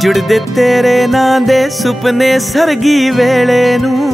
ਜੁੜਦੇ ਤੇਰੇ ਨਾਂ ਦੇ ਸੁਪਨੇ ਸਰਗੀ ਵੇਲੇ ਨੂੰ।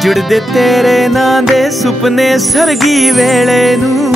ਜੁੜਦੇ ਤੇਰੇ ਨਾਂ ਦੇ ਸੁਪਨੇ ਸਰਗੀ ਵੇਲੇ ਨੂੰ।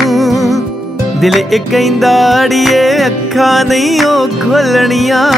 ਦਿਲ ਇੱਕ ਕਹਿੰਦਾ, ਅੜੀਏ ਅੱਖਾਂ ਨਹੀਂ ਉਹ ਖੋਲਣੀਆਂ।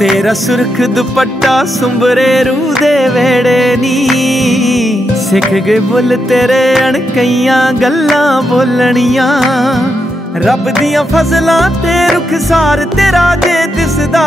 ਤੇਰਾ ਸੁਰਖ ਦੁਪੱਟਾ ਸੁੰਬਰੇ ਰੂ ਦੇ ਵੇੜੇ ਨੀ। ਸਿੱਖ ਗਏ ਬੁੱਲ ਤੇਰੇ ਅਣਕਈਆਂ ਗੱਲਾਂ ਬੋਲਣੀਆਂ। ਰੱਬ ਦੀਆਂ ਫਜ਼ਲਾਂ ਤੇ ਰੁਖਸਾਰ ਤੇਰਾ ਜੇ ਦਿਸਦਾ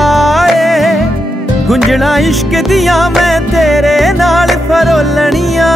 ਏ। ਗੁੰਜਣਾ ਇਸ਼ਕ ਦੀਆਂ ਮੈਂ ਤੇਰੇ ਨਾਲ ਫਰੋਲਣੀਆਂ।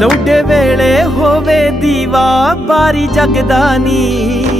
ਲੌਡੇ ਵੇਲੇ ਹੋਵੇ ਦੀਵਾ ਬਾਰੀ ਜਗਦਾ ਨੀ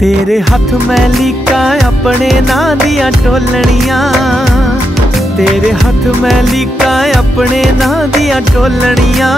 ਤੇਰੇ ਹੱਥ ਮੈਂ ਲੀਕਾਂ ਆਪਣੇ ਨਾਂ ਦੀਆਂ ਟੋਲਣੀਆਂ ਤੇਰੇ ਹੱਥ ਮੈਂ ਲੀਕਾਂ ਆਪਣੇ ਨਾਂ ਦੀਆਂ ਟੋਲਣੀਆਂ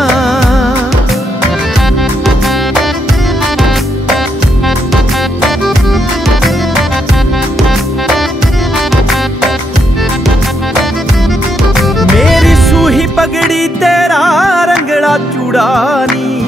ਮੇਰੀ ਸੂਹੀ ਪਗੜੀ ਤੇਰਾ ਰੰਗੜਾ ਚੂੜਾ ਨੀ।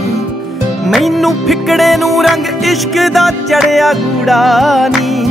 ਮੈਨੂੰ ਫਿਕੜੇ ਨੂੰ ਰੰਗ ਇਸ਼ਕ ਦਾ ਚੜਿਆ ਗੂੜਾ ਨੀ।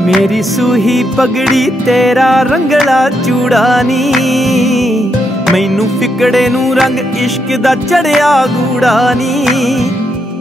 ਮੇਰੀ ਸੂਹੀ ਪਗੜੀ ਤੇਰਾ ਰੰਗਲਾ ਚੂੜਾ ਨੀ। ਮੈਨੂੰ ਫਿਕੜੇ ਨੂੰ ਰੰਗ ਇਸ਼ਕ ਦਾ ਚੜਿਆ ਗੂੜਾ ਨੀ।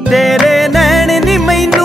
ਤੇਰੇ ਨੈਣ ਨੀ ਮੈਨੂੰ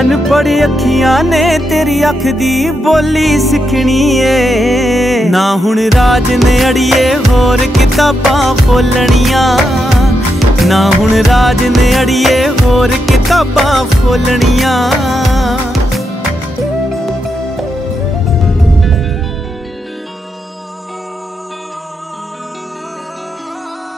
ਅਨਪੜ ਅੱਖੀਆਂ ਨੇ ਤੇਰੀ ਅੱਖ ਦੀ ਬੋਲੀ ਸਿੱਖਣੀ ਏ। ਨਾ ਹੁਣ ਰਾਜ ਨੇ ਅੜੀਏ ਹੋਰ ਕਿਤਾਬਾਂ ਫੋਲਣੀਆਂ ਨਾ ਹੁਣ ਰਾਜ ਨੇ ਅੜੀਏ ਹੋਰ ਕਿਤਾਬਾਂ ਫੋਲਣੀਆਂ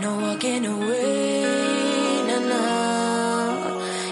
No walking away, no, no.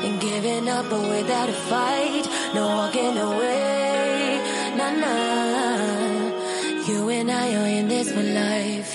And giving up but without a fight. No walking away, no, no. You and I are in this for life.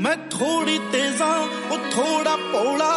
ਮੈਂ ਥੋੜੀ ਤੇਜ਼ਾਂ ਉਹ ਥੋੜਾ ਪੋਲਾ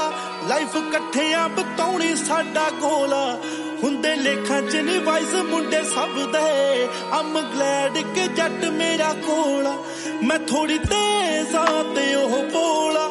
ਲਾਈਫ ਇਕੱਠਿਆਂ ਬਤਾਉਣੀ ਸਾਡਾ ਗੋਲਾ ਹੁੰਦੇ ਲੇਖਾਂ ਚ ਨੀ ਵਾਈਸ ਮੁੰਡੇ ਸਭ ਦੇ। ਅਮ ਗਲੈਡ ਕੇ ਜੱਟ ਮੇਰਾ ਕੋਲਾ ਮੈਂ ਥੋੜੀ ਤੇਜ਼ਾਂ ਤੇ ਉਹ ਪੋਲਾ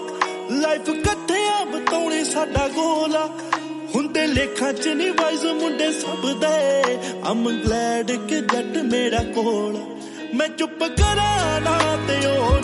ਲਾਈਫ ਇਕੱਠਿਆਂ ਬਤਾਉਣੀ ਸਾਡਾ ਗੋਲਾ ਹੁੰਦੇ ਲੇਖਾਂ ਚ ਨੀ ਵਾਈਸ ਮੁੰਡੇ ਸਭ ਦੇ। ਅਮ ਗਲੈਡ ਕੇ ਜੱਟ ਮੇਰਾ ਕੋਲਾ ਮੈਂ ਚੁੱਪ ਕਰਾਂ ਨਾ ਤੇ ਉਹ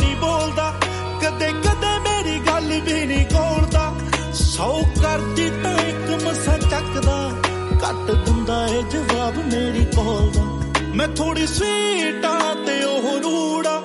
ਮੈਂ ਥੋੜੀ ਸਵੀਟਾ ਤੇ ਉਹ ਰੂੜਾ।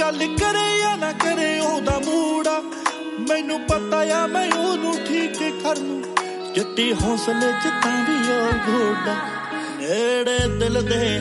ਗੱਲ ਕਰੇ ਜਾਂ ਨਾ ਕਰੇ ਉਹਦਾ ਮੂੜਾ। ਮੈਨੂੰ ਪਤਾ ਆ ਮੈਂ ਉਹਨੂੰ ਠੀਕ ਕਰ ਲੂੰ ਜੱਟੀ ਹੌਸਲੇ ਚ ਤਾਂ ਵੀ ਉਹ ਘੋੜਾ ਨੇੜੇ ਦਿਲ ਦੇ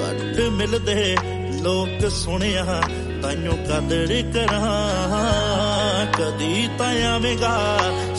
ਘੱਟ ਮਿਲਦੇ ਲੋਕ ਸੁਣਿਆ ਤੈਨੂੰ ਕਦਰ ਕਰਾਂ। ਕਦੀ ਤਾਂ ਆਵੇਂਗਾ,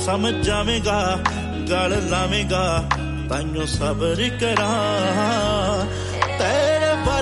ਸਮਝ ਜਾਵੇਂਗਾ, ਗਲ ਲਾਵੇਂਗਾ ਤੈਨੂੰ ਸਬਰ ਕਰਾਂ।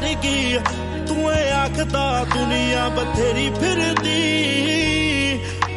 ਵਰਗੀ ਤੂੰ ਏ ਆਖਦਾ, ਦੁਨੀਆ ਬਥੇਰੀ ਫਿਰਦੀ।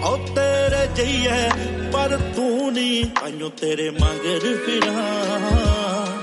ਓ ਤੇਰੇ ਜਈਏ ਪਰ ਤੂੰ ਨਹੀਂ ਤਾਈਓ ਤੇਰੇ ਮਗਰ ਫਿਰਾਂ।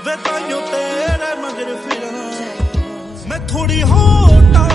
ਵੇ ਤਾਈਓ ਤੇਰੇ ਮਗਰ ਫਿਰਾਂ। ਮੈਂ ਥੋੜੀ ਹੋਟਾ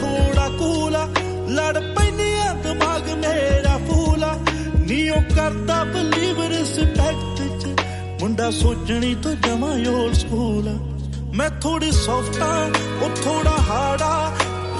ਥੋੜਾ ਕੂਲਾ। ਲੜ ਪੈਂਦੀ ਆ ਦਿਮਾਗ ਮੇਰਾ ਫੂਲਾ। ਨੀ ਉਹ ਕਰਦਾ ਬਲੀਵ ਰਿਸਪੈਕਟ ਚ। ਮੁੰਡਾ ਸੋਚਣੀ ਤੋਂ ਜਮਾ ਓਲਡ ਸਕੂਲ ਮੈਂ ਥੋੜੀ ਸੌਫਟਾ ਉਹ ਥੋੜਾ ਹਾੜਾ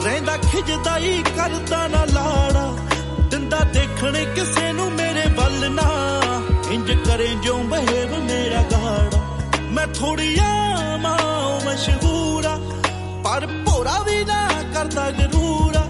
ਰਹਿੰਦਾ, ਖਿਜਦਾ, ਹੀ ਕਰਦਾ ਨਾ ਲਾੜਾ। ਦਿੰਦਾ ਦੇਖਣ ਕਿਸੇ ਨੂੰ ਮੇਰੇ ਵੱਲ ਨਾ। ਇੰਜ ਕਰੇ ਜਿਉਂ ਬਹਿਵ ਮੇਰਾ ਗਾੜਾ। ਮੈਂ ਥੋੜੀ ਆਵਾਂ ਮਸ਼ਹੂਰਾ ਪਰ ਭੋਰਾ ਵੀ ਨਾ ਕਰਦਾ ਗਰੂਰਾ।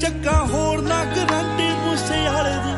ਚੱਕਾ ਹੋਰ ਨਾ ਗਰੰਟੀ ਮੁਸੇ ਵਾਲੇ ਦੀ।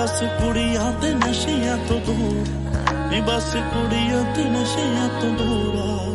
ਬਸ ਕੁੜੀਆਂ ਤੇ ਨਸ਼ਿਆਂ ਤੋਂ ਦੂਰ। ਨਹੀਂ ਬਸ ਕੁੜੀਆਂ ਤੇ ਨਸ਼ਿਆਂ ਤੋਂ ਦੂਰ। ਆ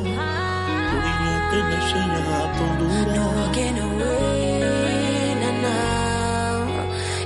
No walking away now, now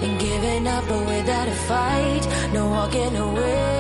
and giving up, without a fight. No walking away.